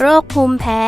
โรคภูมิแพ้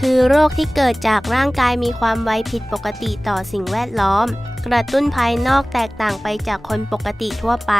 คือโรคที่เกิดจากร่างกายมีความไวผิดปกติต่อสิ่งแวดล้อม กระตุ้นภายนอกแตกต่างไปจากคนปกติทั่วไป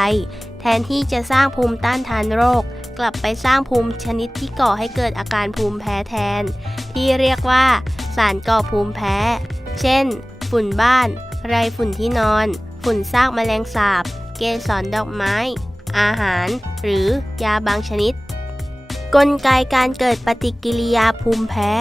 แทนที่จะสร้างภูมิต้านทานโรค กลับไปสร้างภูมิชนิดที่ก่อให้เกิดอาการภูมิแพ้แทน ที่เรียกว่า สารก่อภูมิแพ้ เช่น ฝุ่นบ้าน ไรฝุ่นที่นอน ฝุ่นซากแมลงสาบ เกสรดอกไม้ อาหาร หรือยาบางชนิด กลไกการเกิดปฏิกิริยาภูมิแพ้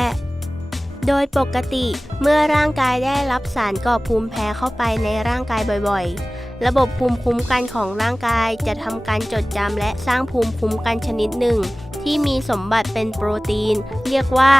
โดยปกติเมื่อร่างกายได้รับสารก่อภูมิแพ้เข้าไปในร่างกายบ่อยๆ ระบบภูมิคุ้มกันของร่างกายจะทำการจดจำและสร้างภูมิคุ้มกันชนิดหนึ่ง ที่มีสมบัติเป็นโปรตีน เรียกว่า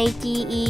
IgE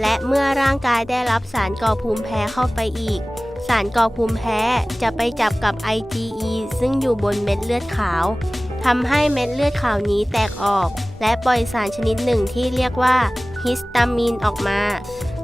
และเมื่อร่างกายได้รับสารก่อภูมิแพ้เข้าไปอีก สารก่อภูมิแพ้จะไปจับกับ IgE ซึ่งอยู่บนเม็ดเลือดขาว ทำให้เม็ดเลือดขาวนี้แตกออก และปล่อยสารชนิดหนึ่งที่เรียกว่าฮิสตามีนออกมา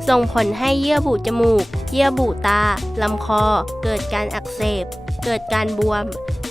ส่งผลให้เยื่อบุจมูก เยื่อบุตาลำคอ เกิดการอักเสบ เกิดการบวม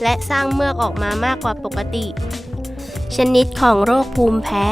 และสร้างเมือกออกมามากกว่าปกติ ชนิดของโรคภูมิแพ้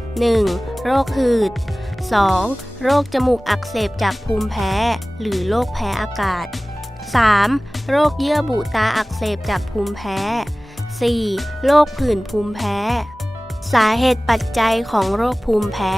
1. โรคหืด 2. โรคจมูกอักเสบจากภูมิแพ้ หรือโรคแพ้อากาศ 3. โรคเยื่อบุตาอักเสบจากภูมิแพ้ 4. โรคผื่นภูมิแพ้ สาเหตุปัจจัยของโรคภูมิแพ้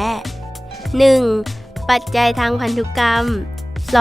1. ปัจจัยทางพันธุกรรม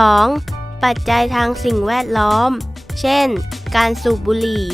2. ปัจจัยทางสิ่งแวดล้อม เช่น การสูบบุหรี่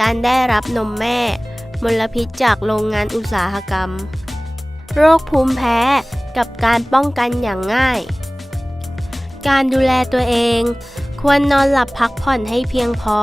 การได้รับนมแม่ มลพิษจากโรงงานอุตสาหกรรม โรคภูมิแพ้กับการป้องกันอย่างง่าย การดูแลตัวเอง ควรนอนหลับพักผ่อนให้เพียงพอ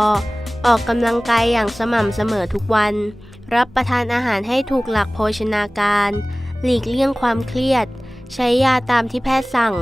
ออกกำลังกายอย่างสม่ำเสมอทุกวัน รับประทานอาหารให้ถูกหลักโภชนาการ หลีกเลี่ยงความเครียด ใช้ยาตามที่แพทย์สั่ง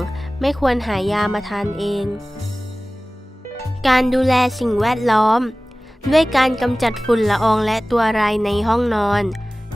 ไม่ควรหายามาทานเอง การดูแลสิ่งแวดล้อม ด้วยการกำจัดฝุ่นละอองและตัวไรในห้องนอน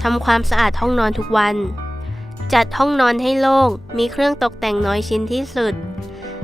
ทำความสะอาดห้องนอนทุกวัน จัดห้องนอนให้โล่ง มีเครื่องตกแต่งน้อยชิ้นที่สุด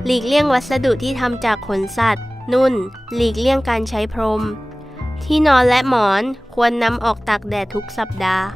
หลีกเลี่ยงวัสดุที่ทำจากขนสัตว์ นุ่น หลีกเลี่ยงการใช้พรม ที่นอนและหมอนควรนำออกตากแดดทุกสัปดาห์